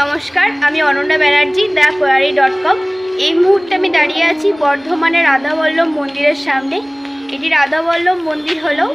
নমস্কার, আমি Ananya Banerjee, the quarry dot com. এই মুহূর্তে আমি দাঁড়িয়ে আছি বর্ধমানের রাধাবল্লভ মন্দিরের সামনে। এটি রাধাবল্লভ মন্দির হলো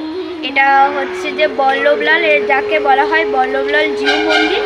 এটা হচ্ছে যে বল্লভলাল, এর যাকে বলা হয় বল্লভলাল জিউ মন্দির।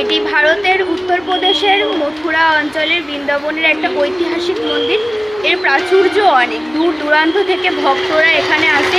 এটি ভারতের উত্তরপ্রদেশের মথুরা অঞ্চলের বৃন্দাবনের একটা ঐতিহাসিক মন্দির। এর প্রাচুর্য অনেক দূর দূরান্ত থেকে ভক্তরা এখানে আসে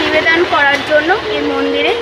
নিবেদন করার জন্য এই মন্দিরে।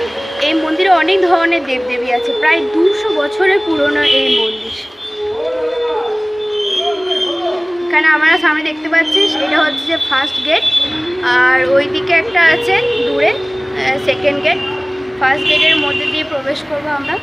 এই মন্দিরে অনেক ধরনের দেবদেবী আছে। প্রায় দুশো বছরের পুরনো এই মন্দির। এখানে আমরা সামনে দেখতে পাচ্ছি এটা হচ্ছে যে ফার্স্ট গেট আর ওই দিকে একটা আছে দূরে সেকেন্ড গেট ফার্স্ট গেটের মধ্যে দিয়ে প্রবেশ করব আমরা।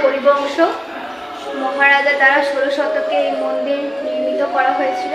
হরিবংশ মহারাজা দ্বারা ষোলো শতকে এই মন্দির নির্মিত করা হয়েছিল।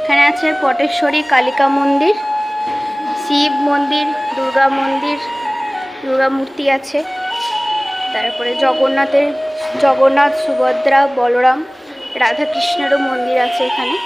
এখানে আছে পটেশ্বরী কালিকা মন্দির, শিব মন্দির, দুর্গা মন্দির, দুর্গা মূর্তি আছে। তারপরে জগন্নাথের, জগন্নাথ, সুভদ্রা, বলরাম, রাধাকৃষ্ণেরও মন্দির আছে এখানে।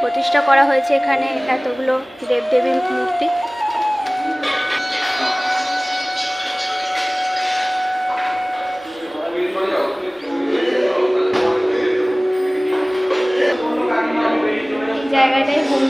প্রতিষ্ঠা করা হয়েছে এখানে এতগুলো দেবদেবীর মূর্তি।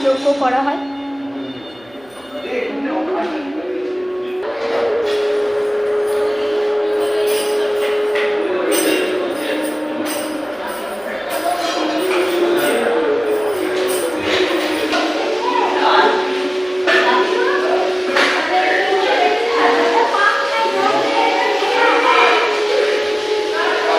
হোমযজ্ঞ করা হয়।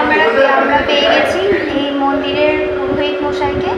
আমরা আমরা পেয়ে গেছি এই মন্দিরের পুরোহিত মশাইকে।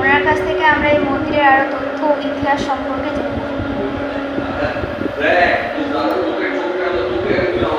ওনার কাছ থেকে আমরা এই মন্দিরের আরও তথ্য ইতিহাস সম্পর্কে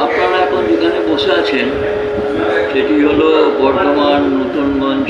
আপনারা এখন যেখানে বসে আছেন, সেটি হলো বর্ধমান নতুনগঞ্জ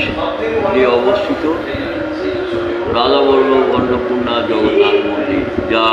যে অবস্থিত রাধাবল্লভ অন্নপূর্ণা জগন্নাথ মন্দির, যা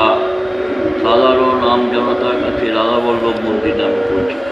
সাধারণ আম জনতার কাছে রাধাবল্লভ মন্দির নামে পরিচিত।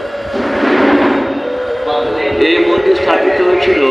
এই মন্দির স্থাপিত হয়েছিল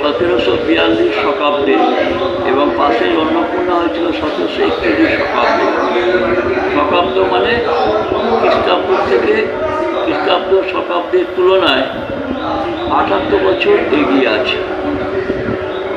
সতেরোশো বিয়াল্লিশ শতাব্দে এবং পাশে অন্নপূর্ণা হয়েছিল সতেরোশো একচল্লিশ শতাব্দে শতাব্দ মানে খ্রিস্টাব্দ থেকে খ্রিস্টাব্দ শতাব্দের তুলনায় আটাত্তর বছর এগিয়ে আছে।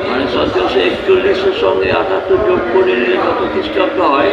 মানে সতেরোশো একচল্লিশের সঙ্গে আটাত্তর যোগ করে নিলে যত খ্রিস্টাব্দ হয়,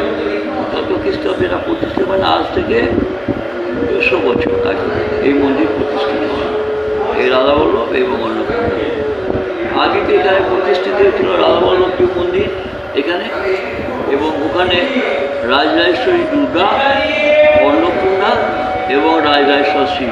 তত খ্রিস্টাব্দেরা প্রতিষ্ঠা মানে আজ থেকে দুশো বছর আগে এই মন্দির প্রতিষ্ঠিত হয় এই রাধাবল্লভ এবং অন্নপূর্ণা আগে তো এখানে প্রতিষ্ঠিত হয়েছিল রাধাবল্লভ মন্দির এখানে, এবং ওখানে রাজরাজেশ্বরী দুর্গা অন্নপূর্ণা এবং রাজরাজেশ্বর শিব।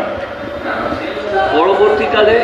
পরবর্তীকালে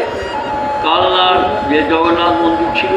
কালনার যে জগন্নাথ মন্দির ছিল,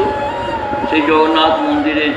সেই জগন্নাথ মন্দিরে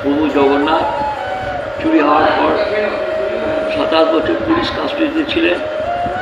প্রভু জগন্নাথ চুরি হওয়ার পর সাতাশ বছর পুলিশ কাস্টডিতে ছিলেন,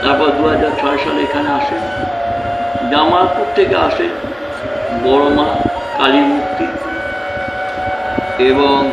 তারপর দু হাজার ছয় সালে এখানে আসেন। জামালপুর থেকে আসে বড় মা কালী মূর্তি এবং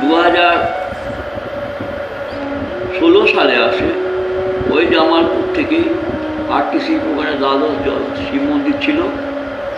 দু হাজার ষোলো সালে আসে ওই জামালপুর থেকেই আটটি শিব ওখানে দ্বাদশ জ- শিব মন্দির ছিল।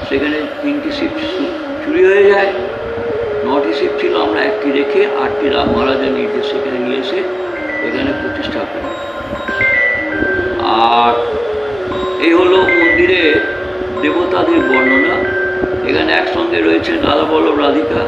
সেখানে তিনটি শিব চুরি হয়ে যায়। নটি শিব ছিল, আমরা একটি রেখে আটটি রাম মহারাজের নির্দেশ সেখানে নিয়ে এসে এখানে প্রতিষ্ঠা করি। আর এই হলো মন্দিরে দেবতাদের বর্ণনা। এখানে একসঙ্গে রয়েছে বল্লভ রাধিকা,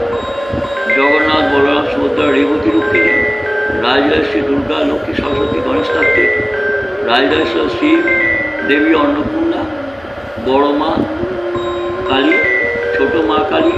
জগন্নাথ বলরাম সুভদ্রা, রেবতী রুক্মিণী রাজরাজশ্রী দুর্গা, লক্ষ্মী সরস্বতী, গণেশ কার্তিক রাজরাজেশ্বর শিব দেবী অন্নপূর্ণা, বড় মা কালী, ছোট মা কালী,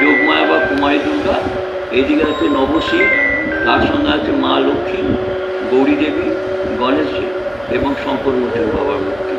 যোগমায়া বা কুমারী দুর্গা। এদিকে আছে নবশিব তার সঙ্গে আছে মা লক্ষ্মী, গৌরী দেবী গণেশজি এবং শঙ্কর মঠের বাবার মূর্তি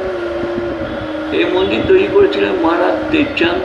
এই মন্দির তৈরি করেছিলেন মহারাজ তেজচাঁদ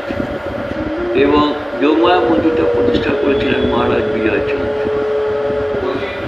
এবং যোগমায়া মন্দিরটা প্রতিষ্ঠা করেছিলেন মহারাজ বিজয়চাঁদ।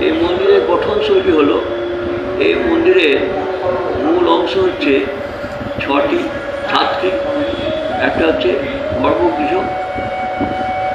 এই মন্দিরের গঠনশৈলী হলো, এই মন্দিরের মূল অংশ হচ্ছে ছটি, সাতটি, একটা হচ্ছে গর্ভগৃহ।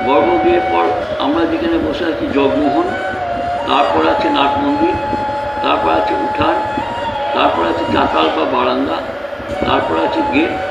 গর্ভগৃহের পর আমরা যেখানে বসে আছি জগমোহন, তারপর আছে নাট মন্দির, তারপর আছে উঠান, তারপর আছে চাতাল বা বারান্দা। তারপর আছে গেট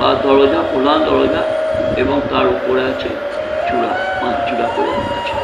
বা দরজা, প্রধান দরজা এবং তার উপরে আছে চূড়া, পাঁচ চূড়া করে আছে।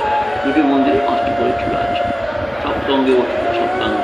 দুটি মন্দিরে পাঁচটি করে চূড়া আছে। সপ্তঙ্গে গঠিত সপ্তাঙ্গ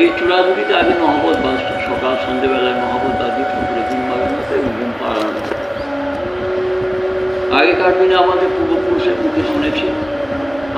এই চূড়া দুটিতে আগে নহবত বাসত সকাল সন্ধ্যেবেলায় নহবত বাজিয়ে ঠাকুরের ঘুম বাগানো এবং ঘুম পাড়ানো আগেকার দিনে আমাদের পূর্বপুরুষের মুখে শুনেছি,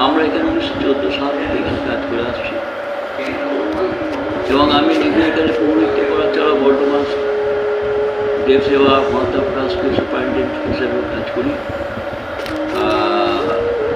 আমরা এখানে উনিশশো চোদ্দ সাল এখানে কাজ করে আসছি। এবং আমি নিজে এখানে পৌরহিত্য করার ছাড়া বর্তমান দেব সেবা মহাত্মা ট্রাস্টের সুপারিনটেন্ডেন্ট হিসেবে কাজ করি।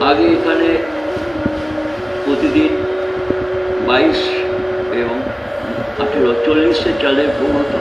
আগে এখানে প্রতিদিন বাইশ এবং আঠেরো চল্লিশের চালের ভোগ হতো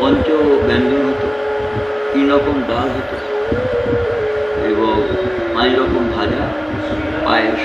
পঞ্চ ব্যঞ্জন হতো, তিন রকম ডাল হতো, এবং পাঁচ রকম ভাজা, পায়েস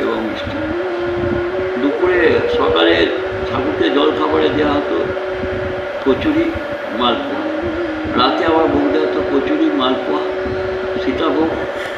এবং মিষ্টি। দুপুরে সকালে ঠাকুরকে জল খাবারে দেওয়া হতো কচুরি মালপোয়া। রাতে ভোগ দেওয়া হতো কচুরি মালপোয়া, সীতাভোগ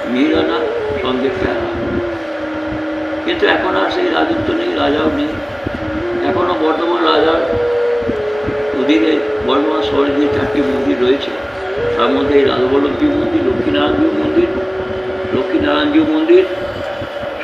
মিহিরানা সঙ্গে প্যারা। কিন্তু এখন আর সেই রাজত্ব নেই, রাজাও নেই। এখনও বর্তমান রাজার অধীনে বর্তমান শহরে যে চারটি মন্দির রয়েছে। তার মধ্যে এই রাধবল্লভী মন্দির লক্ষ্মীনারায়ণজীব মন্দির লক্ষ্মীনারায়ণজীব মন্দির,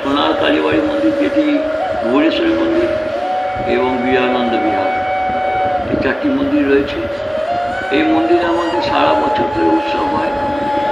সোনার কালীবাড়ি মন্দির, যেটি ভুবনেশ্বরী মন্দির, এবং বিজয়ানন্দ বিহার। এই চারটি মন্দির রয়েছে? এই মন্দিরে আমাদের সারা বছর ধরে উৎসব হয়।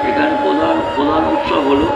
এখানে প্রধান প্রধান উৎসব হলো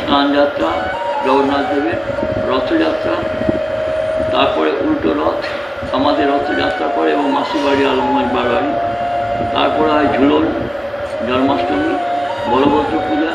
স্নানযাত্রা, জগন্নাথ দেবের রথযাত্রা, তারপরে উল্টো রথ, আমাদের রথযাত্রা করে এবং মাসির বাড়ি আলমগঞ্জ বারবাড়ি তারপরে হয় ঝুলন, জন্মাষ্টমী, বলভদ্র পূজা,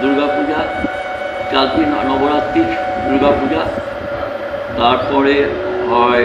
দুর্গা পূজা, চার দিন নবরাত্রি, দুর্গা পূজা। তারপরে হয়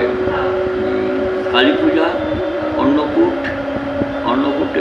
কালী পূজা অন্নকূট অন্নকূট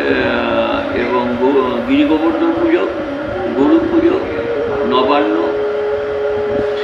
এবং গো- গিরি গোবর্ধন পুজো, গরু পুজো, নবান্ন,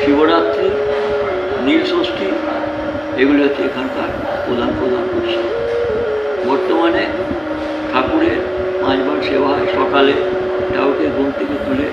শিবরাত্রি, নীলষষ্ঠী, এগুলি হচ্ছে এখানকার প্রধান প্রধান উৎসব। বর্তমানে ঠাকুরের পাঁচবার সেবা হয় সকালে, ঠাকুরকে ঘুম থেকে তুলে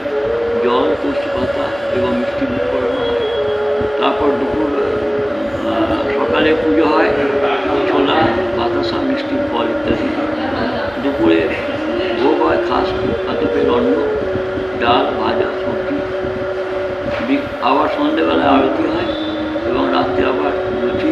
জল, তুলসী পাতা এবং মিষ্টি মুখ করানো হয়। তারপর দুপুর আহ, সকালে পুজো হয় ছোলা বাতাসা মিষ্টি ফল ইত্যাদি দুপুরে ভোগ হয়, খাস আতপের অন্ন, ডাল, ভাজা, সবজি। আবার সন্ধ্যেবেলায় আরতি হয় এবং রাত্রে আবার লুচি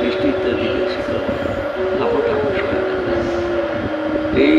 মিষ্টি ইত্যাদি দিয়ে শীতল হয়। তারপর ঠাকুর সবাই এই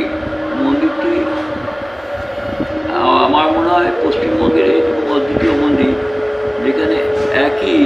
মন্দিরটি আ- আমার মনে হয় পশ্চিমবঙ্গের এইটুকু অদ্বিতীয় মন্দির যেখানে একই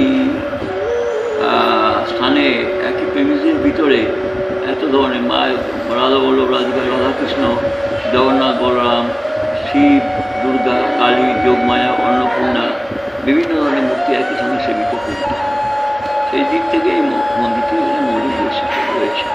আহ, স্থানে একই প্রেমিসের ভিতরে এত ধরনের মা রাধা বল্লভ রাধিকা রাধাকৃষ্ণ জগন্নাথ বলরাম শিব দুর্গা কালী, যোগমায়া, অন্নপূর্ণা বিভিন্ন ধরনের মূর্তি একই সঙ্গে সেবিত হয়। সেই দিক থেকে এই মন্দিরটি মৌলিক বৈশিষ্ট্য রয়েছে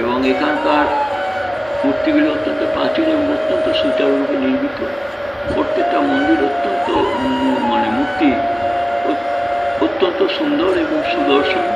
এবং এখানকার মূর্তিগুলি অত্যন্ত প্রাচীন এবং অত্যন্ত সুচারুরূপে নির্মিত প্রত্যেকটা মন্দির অত্যন্ত মানে মূর্তি অত্যন্ত সুন্দর এবং সুদর্শন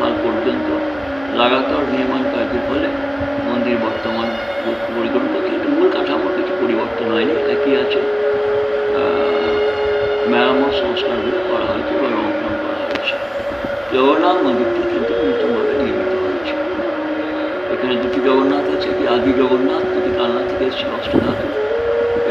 সাল পর্যন্ত লাগাতার নির্মাণ কার্যের ফলে মন্দির বর্তমান পরিকল্পনা কিন্তু মূল কাঠামো হয়নি, একই আছে। মেরামত সংস্কারগুলো করা হয়েছে বা রংটং করা হয়েছে। জগন্নাথ মন্দিরটি কিন্তু নতুনভাবে নির্মিত হয়েছে। এখানে দুটি জগন্নাথ আছে, একটি আদি জগন্নাথ, দুটি কান্না থেকে এসেছে অষ্টধাতু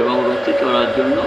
এবং রথে চড়ার জন্য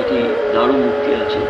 একটি দারু মূর্তি আছে।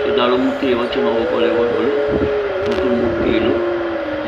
সেই দারু মূর্তি এবছর নবকলেবর হলো নতুন মূর্তি এলো।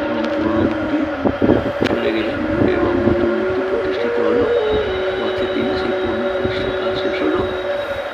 এবং পুরনো মূর্তি চলে গেলেন এবং নতুন মূর্তি প্রতিষ্ঠিত হলো রথের দিনে, সেই পুরনো প্রতিষ্ঠার কাজ শেষ হলো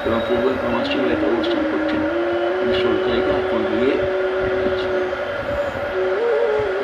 এবং পূর্ব ক্রমাশ্রী বাড়িতে অবস্থান করছেন তিনি তারিখে আপন দিয়ে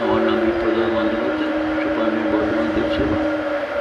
আমার নাম বিপ্রদয় বন্দ্যোপাধ্যায় সুপারমেন্ট বর্ধমান দেবসেবা,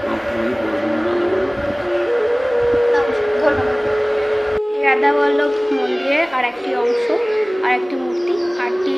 এবং পুরী বর্ধমান ধন্যবাদ। রাধা বল্লভ মন্দিরের আর একটি অংশ আর একটি মূর্তি, আটটি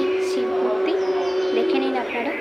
আপনারা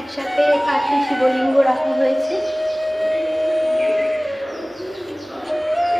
একসাথে আটটি শিবলিঙ্গ রাখা হয়েছে।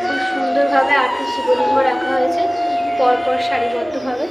খুব সুন্দরভাবে আটটি শিবলিঙ্গ রাখা হয়েছে পরপর সারিবদ্ধভাবে।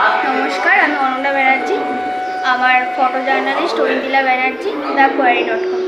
নমস্কার আমি অনন্যা ব্যানার্জি আমার photo journalist Arindila Banerjee the quarry dot com